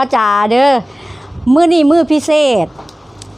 ป้าจ๋าเด้อมื้อนี้มื้อพิเศษ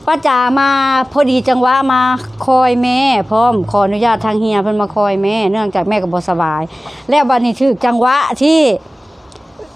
ป้าจ๋ามาพอดีจังหวะมาคอยแม่พร้อมขออนุญาตทางเฮียเพิ่นมาคอยแม่ เนื่องจากแม่ก็บ่สบาย แล้วบัดนี้ถึกจังหวะที่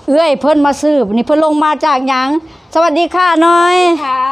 เอื้อยเพิ่นมาสืบนี่เพิ่นลงมาจากหยังสวัสดีค่ะน้อย ค่ะ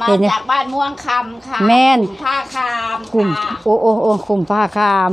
มาเห็นไหมจากบ้านม่วงคำค่ะแม่นผ้าคามกลุ่มค่ะ โอ้โอ้โอ้กลุ่มผ้าคาม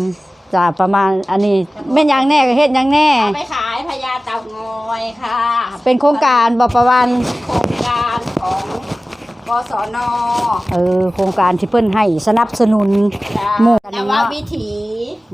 จ้าประมาณอันนี้แม่นหยังแน่ก็เฮ็ดหยังแน่ เอาไปขายพญาเต่างอยค่ะเป็นโครงการบ่ประวันโครงการของกศนเออโครงการที่เพิ่นให้สนับสนุน จ้ะหมู่กันนวเนาะวิถี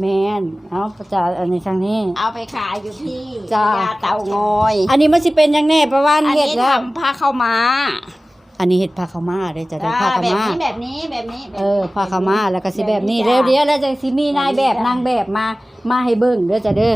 แม่นเอาจ้าอันนี้ทางนี้ เอาไปขายอยู่ที่จ้ะพญาเต่างอย อันนี้มันสิเป็นหยังแน่ประวันอันเฮ็ดนี้แล้วทำผ้าเข้าวม้า อันนี้เฮ็ดผ้าขาวม้าได้จ้ะได้จ้ะผ้าขาวแบบม้า นี้แบบนี้แบบนี้แบบนี้เออผ้าขาวม้าแล้วก็สิแบบนี้จ้ะเดี๋ยวเดี๋ยวแล้วจะสิมีนายแบบจ้ะนางแบบมามาให้เบิ่งเด้อจ้ะเด้อ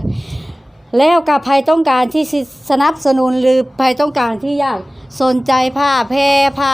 แล้วกับใครต้องการที่สิสนับสนุนหรือใครต้องการที่อยากสนใจผ้าแพรผ้า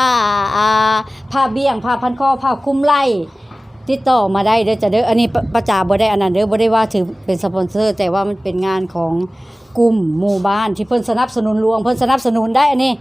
อ่าผ้าเบี้ยงผ้าพันคอผ้าคลุมไหล่ติดต่อมาได้เด้อจ้ะเด้ออันนี้ปประจาบ่ได้อันนั้นเด้อบ่ได้ว่าถือเป็นสปอนเซอร์ แต่ว่ามันเป็นงานของกลุ่มหมู่บ้านที่เพิ่นสนับสนุนรวงเพิ่นสนับสนุนได้อันนี้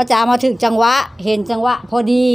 ประจามาถึงจังหวะ เห็นจังหวะ พอดี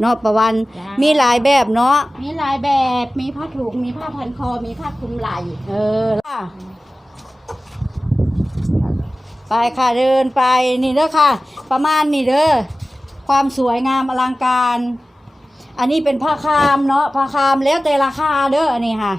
เนาะประวันจ้ะ มีหลายแบบเนาะมีหลายแบบมีผ้าถุงมีผ้าพันคอมีผ้าคลุมไหล่เออล่ะไปค่ะเดินไปนี่เด้อค่ะ ประมาณนี่เด้อความสวยงามอลังการ อันนี้เป็นผ้าคามเนาะผ้าคามแล้วแต่ราคาเด้ออันนี้ค่ะ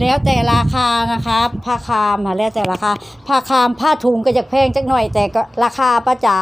แล้วแต่ราคานะคะผ้าคามค่ะแล้วแต่ราคาผ้าคามผ้าถุงก็จะแพงจักหน่อยแต่ก็ราคาป้าจ๋า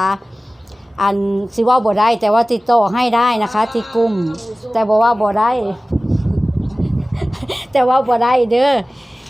อันสิว่าบ่ได้ แต่ว่าติดต่อให้ได้นะคะ ที่กลุ่ม แต่บอกว่าบ่ได้ แต่ว่าบ่ได้เด้อ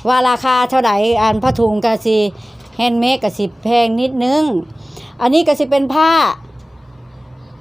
ว่าราคาเท่าไหร่อันผ้าถุงก็สิแฮนด์เมดก็สิแพงนิดนึง อันนี้ก็สิเป็นผ้า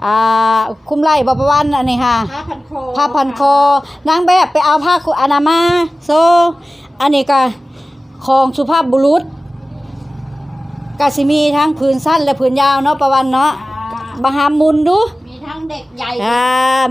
อ่าคลุมไหล่บประวันอันนี้ค่ะ ผ้าพันคอผ้าพันคอนางแบบไปเอาผ้าคุอนามาโซ อันนี้ก็ของสุภาพบุรุษก็สิมีทั้งผืนสั้นและผืนยาวเนาะประวันเนาะ อ่าบาหามุนดูมีทั้งเด็กใหญ่ อ่า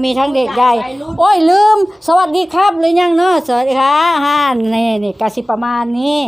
มีทั้งเด็กใหญ่ วัยรุ่น โอ้ยลืม สวัสดีครับหรือยังเนาะสวัสดีค่ะฮ่านี่นี่กสิประมาณนี้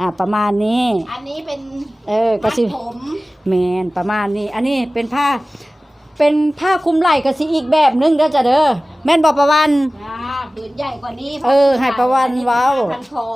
อ่าประมาณนี้ อันนี้เป็นเออกสิมัดผมแมนประมาณนี้ อันนี้เป็นผ้า เป็นผ้าคลุมไหล่กสิอีกแบบนึงเด้อจ้ะเด้อแม่นบอกประวัน อ่าผืนใหญ่กว่านี้เออให้ประวันเว้าอันนี้เป็นผ้พันคอ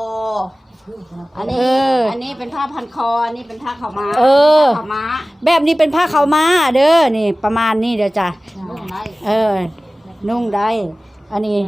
อันนี้ เอออัอันนี้เป็นผ้าพันคอ อันนี้เป็นผ้าขาวม้าเออ ผ้าขาวม้าแบบนี้เป็นผ้าขาวม้าเด้อนี่ ประมาณนี้เด้อจ้ะนุ่งได้เออ นุ่งได้ อันนี้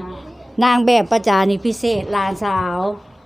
นางแบบประจานี่พิเศษหลานสาว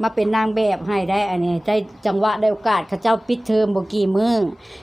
มาเป็นนางแบบให้ได้ อันนี้ได้จังหวะได้โอกาสเขาเจ้าปิดเทอมบ่กี่มื้อ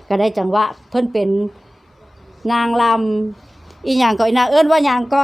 ก็ได้จังหวะเพิ่นเป็นนางลำอีหยังก็อีนางเอิ้นว่าหยังก็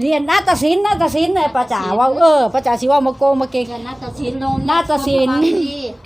เรียนนาฏศิลป์นาฏศิลป์เนี่ยประจาว่าเออประจาสิว่ามาโกงมาเก่งเกินนาฏศิลป์ลงนาฏศิลป์ที่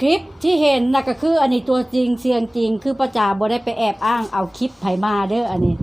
คลิปที่เห็นน่ะก็คืออันนี้ตัวจริงเสียงจริง คือประจาบ่ได้ไปแอบอ้างเอาคลิปไผมาเด้ออันนี้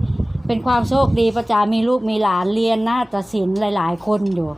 เป็นความโชคดีประจามีลูกมีหลานเรียนนาฏศิลป์หลาย ๆ คนอยู่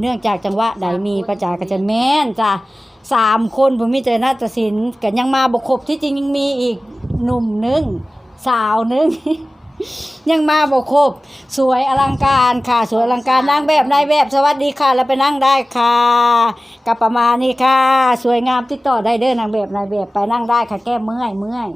เนื่องจากจังหวะใดมีประจาก็จะแม่นจ้ะสามคนผมมีแต่นาฏศิลป์กันยังมาบกครบที่จริงยังมีอีกหนุ่มหนึงสาวหนึง ยังมาบกครบ สวยอลังการค่ะ สวยอลังการนางแบบนายแบบสวัสดีค่ะ แล้วไปนั่งได้ค่ะกับประมาณนี้ค่ะ สวยงามติดต่อได้เด้อนางแบบนายแบบไปนั่งได้ค่ะ แก้เมื่อยเมื่อย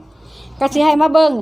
ก็สิให้มาเบิ่ง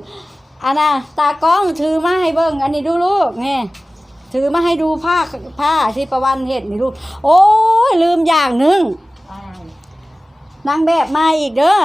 อันน่ะตากล้องถือมาให้เบิ่งอันนี้ดูลูกนี่ถือมาให้ดูผ้าผ้าที่ประวันเห็ดนี่ลูกโอ้ยลืมอย่างหนึงนางแบบมาอีกเด้อ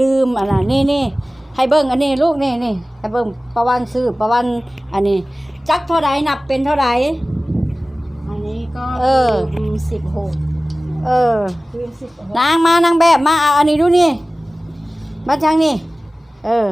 ลืมอันน่ะนี่นี่ ให้เบิ่งอันนี้ลูกนี่นี่ให้เบิ่งประวันซื้อประวันอันนี้ จักเท่าไหนับเป็นเท่าไหอันนี้ก็เออสิบหกเออคือสิบหกนางมานางแบบมาเอาอันนี้ดูนี่มาทางนี่เออ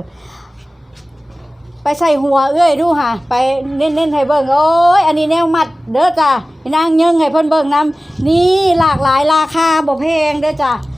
ไปใส่หัวเอ้ยดูค่ะ ไปเน้นเน้นๆให้เบิ่งโอ้ยอันนี้แนวมัด เด้อจ้ะให้นางยิงให้เพิ่นเบิ่งนํนี่หลากหลายราคาบ่แพงเด้อจ้ะพอ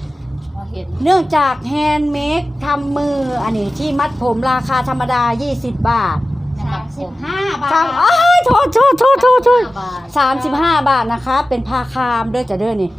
เห็นเนื่องจากแฮนด์เมดทำมืออันนี้ที่มัดผมราคาธรรมดา 20 บาทสามสิบห้าบาทสามอ้ายโทษโทษโทษโทษโทษบาทสามสิบห้าบาทนะคะ เป็นผ้าคามเด้อจ้ะเด้อนี่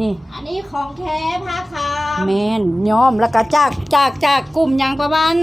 นี่ อันนี้ของแท้ผ้าคามแมนย้อมแล้วก็จากจากจากกลุ่มหยังประมาณ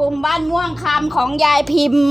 กลุ่มบ้านม่วงคำของยายพิมพ์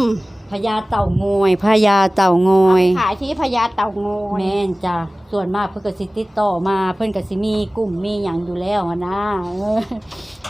พญาเต่างอยพญาเต่างอยขายที่พญาเต่างอยแม่นจ้ะส่วนมากเพิ่นก็สิติดต่อมาเพิ่นก็สิมีกลุ่มมีหยังอยู่แล้วอะนะเออ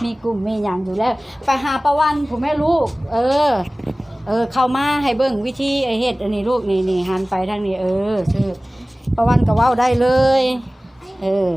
มีกลุ่มมีหยังอยู่แล้ว ไปหาประวันผมแม่ลูก เออ เออ เข้ามาให้เบิ่งวิธีไอเฮ็ดอันนี้ลูกนี่นี่หันไปทางนี้เออซื้อประวันก็เว้าได้เลย เออ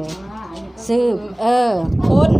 ซื้อเออคนค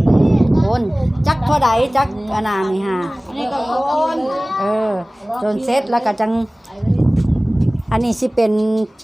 นจักเท่าใดจักอันนั้นนี่ฮะอันนี้ก็คนเออจนเสร็จแล้วก็จัง อันนี้สิเป็น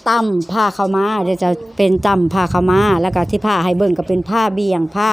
ตั้มผ้าขาวม้าเดี๋ยวจะเป็นตั้มผ้าขาวม้าแล้วก็ที่ผ้าให้เบิ่งก็เป็นผ้าเบี่ยงผ้า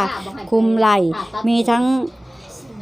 คลุมไหล่มีทั้ง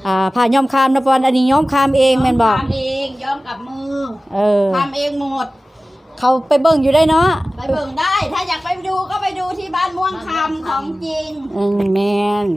อ่าผ้าย้อมคามนะปอนอันนี้ย้อมคามเองแม่นบอกทำเองย้อมกับมือเออทำเองหมด เขาไปเบิ่งอยู่ได้เนาะไปเบิ่งได้ ถ้าอยากไปดูก็ไปดูที่บ้านม่วงคำของจริงอืมแม่น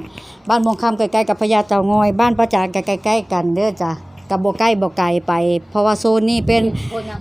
บ้านมงคำใกล้ๆกับพญาเต่างอย บ้านประจานก็ใกล้ๆกันเด้อจ้ะกับบ่ใกล้บ่ไกลไป เพราะว่าโซนนี้เป็น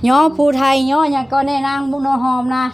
ย่อภูไทยย่อหยังก็แน่นางมุกนหอมนะ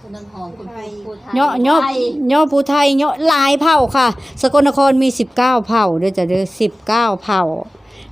คุณน้ำหอมคุณผู้ไทยย่อย่อย่อภูไทยย่อหลายเผ่าค่ะ สกลนครมี 19 เผ่าเด้อจ้ะเด้อ19 เผ่า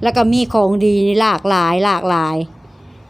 แล้วก็มีของดีหลากหลายหลากหลาย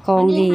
ของดี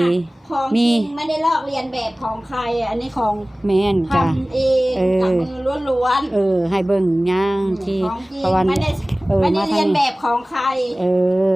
ของมีจริงไม่ได้ลอกเรียนแบบของใครอันนี้ของแม่นทจ้ะำเองเออ กับมือล้วนเออ ให้เบิ่งย่างๆที่ของจริงตะวัน ไม่ได้เออไม่ได้มาทาง เรียนนี้แบบของใครเออ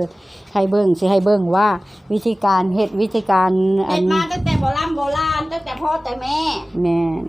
ให้เบิ่งสิให้เบิ่งว่าวิธีการเฮ็ดวิธีการอัเด็น ดมาตั้งแต่โบราณโบราณตั้งแต่พ่อแต่แม่ แม่น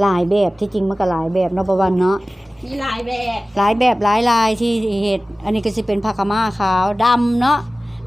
หลายแบบที่จริงมันก็หลายแบบเนาะประวันเนาะมีหลายแบบหลายแบบหลายลายที่เฮ็ดอันนี้ก็สิเป็นผ้าขาวม้าขาวดำเนาะ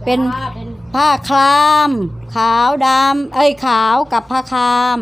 เป็นจ้าเป็น ผ้าคลาม ขาวดำเอ้ยขาวกับผ้าคลาม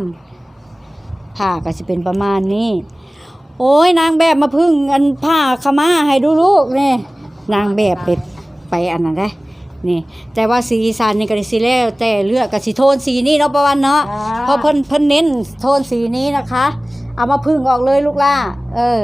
ผ้าก็สิเป็นประมาณนี้ โอ้ยนางแบบมาพึ่งอันผ้าขาวม้าให้ดูลูกนี่นางแบบไปไปอันนั้นได้นี่แต่ว่าสีสันนี่ก็ได้สิแล้วแต่เลือกก็สิโทนสีนี้เนาะประวันเนาะเพราะเพิ่นเพิ่นเน้นโทนสีนี้นะคะ เอามาพึ่งออกเลยลูกล่าเออ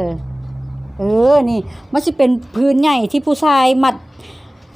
เออนี่ มันสิเป็นพื้นใหญ่ที่ผู้ชายมัด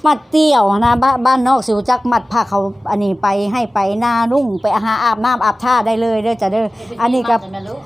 มัดเตี้ยวนะบ้านบ้านนอกสิวจักมัดผ้าเขาอันนี้ไปให้ไปหน้านุ่งไปอาหาอาบน้ำอาบท่าได้เลยเด้อจ้ะเด้ออันนี้กับ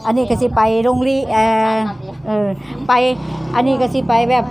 อันนี้ก็สิไปโรงเรียนเออเออไปอันนี้ก็สิไปแบบ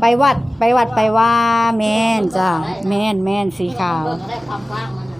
ไปวัดไปวัดไปว่าแม่นจ้ะแม่นแม่นสีขาวเบิ่งได้ความกว้างมันน่ะ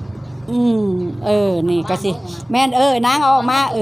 อืมเออนี่ก็สิ แม่นเออนางเอาออกมาเอ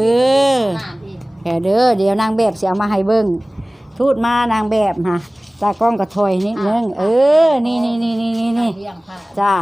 อหน้าพี่แค่เด้อเดี๋ยวนางแบบสิเอามาให้เบิ่งทูดมานางแบบนะ ตากล้องกระถอยนิดนึงเออ นี่นี่นี่นี่นี่นี่เลี้ยงผ้าจ้า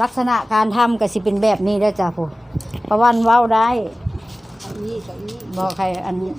ลักษณะการทำก็สิเป็นแบบนี้เด้อจ้าผู้ประวันเว้าได้เก้าอี้เก้าอี้บอกใครอัน นี่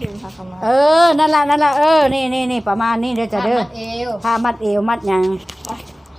คือพาคำมาเออ นั่นล่ะนั่นล่ะเออ นี่นี่นี่ประมาณนี้เด้อจ้าเด้อผ้ามัดเอวผ้ามัดเอวมัดหยัง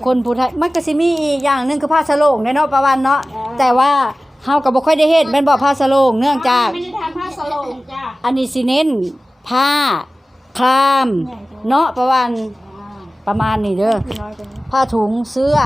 คนผู้ไทยมันก็สิมีอีกอย่างหนึงคือผ้าสโลงเนาะประวันเนาะแต่ว่าเฮาก็บ่ค่อยได้เฮ็ดแม่นบ่ผ้าสโลงเนื่องจาก ไม่ได้ทำผ้าสโลงจ้าอันนี้สิเน้นผ้า คลาม เนาะประมาณประมาณนี้เด้อคือน้อยเป็นผ้าถุงเสื้อ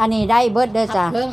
อันนี้ได้เบิดเด้อจ้ะเครื่อง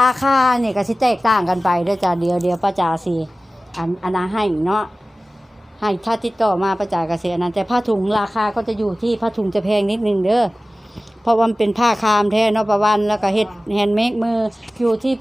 ราคานี่ก็สิแตกต่างกันไปเด้อจ้ะเดียวเดียวป้าจ๋าสิอันอันนั้นให้เนาะให้ถ้าติดต่อมาป้าจ๋าก็สิอันนั้นแต่ผ้าถุงราคาก็จะอยู่ที่ผ้าถุงจะแพงนิดนึงเด้อเพราะว่ามันเป็นผ้าคลามแท้เนาะประวันแล้วก็เฮ็ดแฮนด์เมดมืออยู่ที่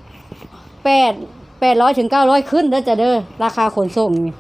แปดแปดร้อยถึงเก้าร้อยขึ้นเด้อจ้ะเด้อราคาขนส่งนี่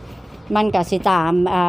มันก็สิตามอ่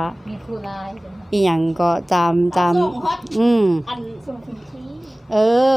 ามีคู่ลายเป็นอีหยังก็ตามตามส่งฮอตอืมอันส่งถึงที่เออ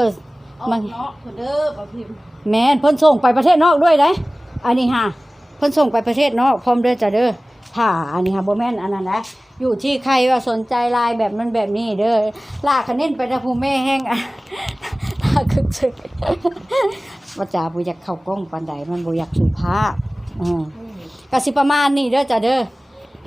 ออกมันเนาะเด้อปะพิมพ์แม่นเพิ่นส่งไปประเทศนอกด้วยเด้อันนี้ฮะเพิ่นส่งไปประเทศนอกพร้อมเด้อจ้ะเด้อผ่าอันนี้ค่ะบ่แม่นอันนั้นนะอยู่ที่ใครว่าสนใจลายแบบนั้นแบบนี้เด้อลากคะเน้นไปนะผู้แม่แห้งอะลากคึกซึกว่าจ๋าบ่อยากเข้ากล้องปานใดมันบ่อยากสุภาพอืม ก็สิประมาณนี้เด้อจ้ะเด้อ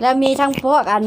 แล้วมีทั้งพวกอัน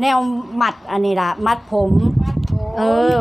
แนวมัดอันนี้ล่ะ มัดผม เออ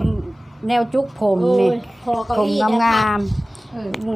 แนวจุกผมนี่พอเก้าผมอี้งาม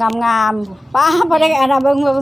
นะงาคะมงามงามๆป้าบ่ได้อันนั้นเบิ่งเบิ่ง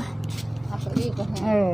เอาเก้าอี้ก็ให้เออ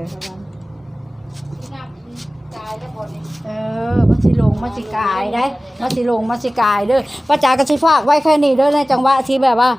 กายได้หมดนี่เออมันสิลงมันสิกายได้มันสิลงมันสิกายเด้อป้าจ๋าก็สิฝากไว้แค่นี้เด้อในจังหวะที่แบบว่า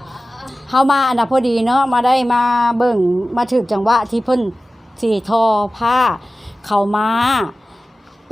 เฮามาอันน่ะพอดีเนาะมาได้มาเบิ่งมาถึกจังหวะที่เพิ่น สิทอผ้าเข้ามา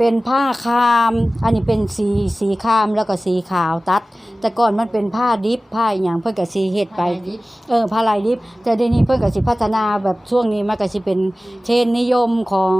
เป็นผ้าคาม อันนี้เป็นสีสีคามแล้วก็สีขาวตัด แต่ก่อนมันเป็นผ้าดิบผ้าอหย่างเพิ่นก็สิเฮ็ดไปไปดิเออผ้าลายดิบแต่เดี๋ยวนี้เพิ่นก็สิพัฒนาแบบช่วงนี้มันก็สิเป็นเทรนด์นิยมของ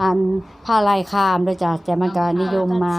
อันผ้าลายคามด้วยจ้ะแต่มันก็นิยมมา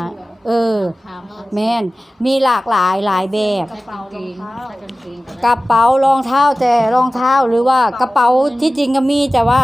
เอเออ ถามว่าแม่นมีหลากหลายหลายแบบ ใส่กางเกงใส่กางเกงกระเป๋ารองเท้าแต่รองเท้าหรือว่ากระเป๋าที่จริงก็มีแต่ว่า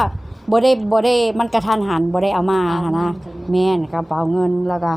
บ่ได้บ่ได้มันกระทันหันบ่ได้เอามาหั้นนะแม่นกระเป๋าเงินแล้วก็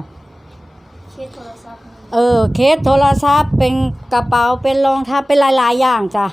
เคสโทรศัพท์เออเคสโทรศัพท์เป็นกระเป๋าเป็นรองเท้าเป็นหลายๆอย่างจ้ะ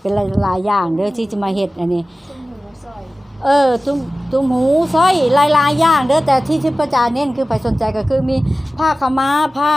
เป็นหลายๆอย่างเด้อที่จะมาเฮ็ดอันนี้ ซึ่งหนูสอยเออตุ้มตุ้มหูสร้อยหลายๆอย่างเด้อแต่ที่ที่ประจาเน้นคือไปสนใจก็คือมีผ้าขาวม้าผ้า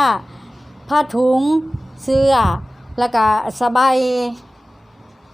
ผ้าถุงเสื้อ แล้วก็สบาย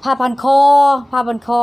ผ้าพันคอผ้าพันคอ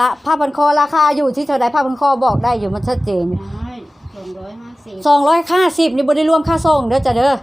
ละผ้าพันคอราคาอยู่ที่เท่าใดผ้าพันคอบอกได้อยู่มันชัดเจนได้สองร้อยห้าสิบสองร้อยค่าสิบนี่บ่ได้รวมค่าส่งเด้อจ้ะเด้อ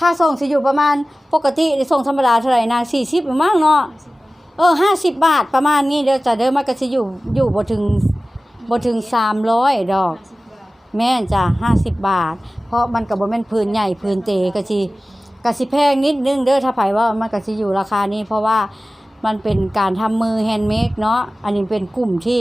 ค่าส่งสิอยู่ประมาณปกติได้ส่งธรรมดาเท่าไหร่นางสี่สิบมั้งเนาะเออห้าสิบบาทประมาณนี้เด้อจ้ะเด้อมันก็สิอยู่อยู่บ่ถึงบ่ถึงสามร้อยดอกแม่นจ้ะห้าสิบบาท เพราะมันก็บ่แม่นพื้นใหญ่พื้นเตก็สิก็สิแพงนิดนึงเด้อถ้าไผว่ามันก็สิอยู่ราคานี้เพราะว่า มันเป็นการทำมือแฮนด์เมดเนาะอันนี้เป็นกลุ่มที่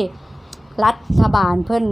รัฐบาลเพิ่น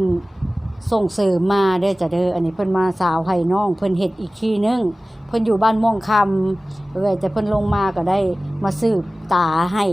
ส่งเสริมมาเด้อจ้ะเด้ออันนี้เพิ่นมาสาวให้น้อง เพิ่นเฮ็ดอีกทีนึงเพิ่นอยู่บ้านม่วงคำเอ้ยแต่เพิ่นลงมาก็ได้มาสืบตาให้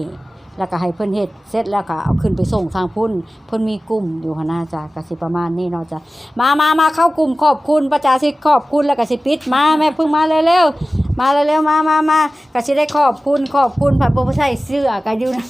แล้วก็ให้เพิ่นเฮ็ดเสร็จแล้วก็เอาขึ้นไปส่งทางพุ่นเพิ่นมีกลุ่มอยู่หั่นน่าจะก็สิประมาณนี้เนาะจ้ะมามามาเข้ากลุ่มขอบคุณประชาสิขอบคุณแล้วก็สิปิดมาแม่เพิ่งมาเร็วๆ มาเร็วๆมามามากะสิได้ขอบคุณขอบคุณผัดบ่ใส่เสื้อกะอยู่นั่น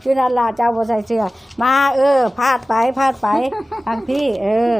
อยู่นั่นล่ะเจ้าบ่ใส่เสื้อ มาเออพาดไปพาดไปทางพี่เออ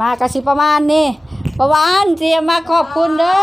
มากะสิประมาณนี้ประวานเตรียมมาขอบคุณเด้อ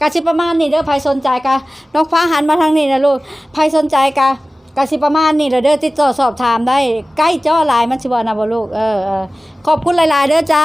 กะสิประมาณนี้เด้อใครสนใจกะน้องฟ้าหันมาทางนี้นะลูกใครสนใจกะ กะสิประมาณนี้เด้อเด้อติดต่อสอบถามได้ใกล้จ้อหลายมันสิบ่นะบ่ลูกเออเออขอบคุณหลาย ๆ เด้อจ้า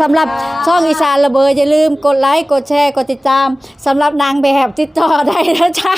สำหรับช่องอีสานระเบยอย่าลืมกดไลค์กดแชร์กดติดตามสำหรับนางแบบติดต่อได้เด้อจ้า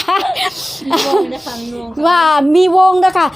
วงนะคะมีวงว่ามีวงเด้อค่ะ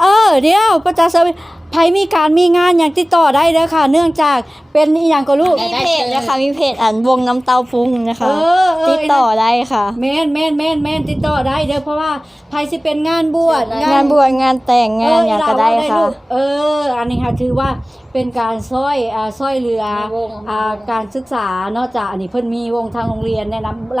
เออเดี๋ยวประจาเซอร์วิส ไผมีการมีงานอย่างติดต่อได้เด้อค่ะ เนื่องจากเป็นอีหยังก็ลูก มีเพจนะคะมีเพจอันวงน้ำเต้าปรุงนะเอคะอเออ ติดต่อได้ค่ะ แม่นแม่นแม่นแม่นติดต่อได้เด้อเพราะว่าไผสิเป็นงานบวชงานบวชงานแต่งงานอย่างก็ได้ค่ะ ลูกเออ อันนี้ค่ะถือว่า เป็นการซ้อยอ่าซ้อยเรือมีวง อ่าการศึกษานอกจากอันนี้เพิ่นมีวงทางโรงเรียนแนะนำ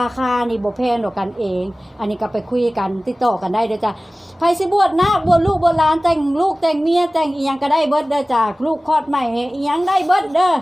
ราคานี่บ่แพงดอกกันเอง อันนี้ก็ไปคุยกันติดต่อกันได้เด้อจ้ะไผสิบวชนาคบวชลูกบวชหลานแต่งลูกแต่งเมียแต่งอีหยังก็ได้เบิดเด้อจ้ะลูกคลอดใหม่อีหยังได้เบิดเด้อ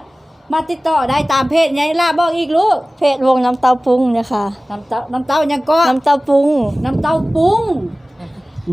มาติดต่อได้ตามเพจไงล่ะบอกอีกลูกเพจวงน้ำเต้าปรุงนะคะน้ำเต้าน้ำเต้าหยังก็น้ำเต้าปรุงน้ำเต้าปุ้ง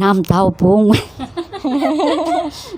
น้ำเต้าปุ้ง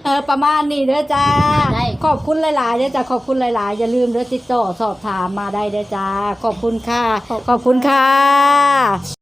เออประมาณนี้เด้อจ้า ได้ ขอบคุณหลายๆเด้อจ้าขอบคุณหลายๆ อย่าลืมเด้อติดต่อสอบถามมาได้เด้อจ้า ขอบคุณค่ะ ขอบคุณค่ะ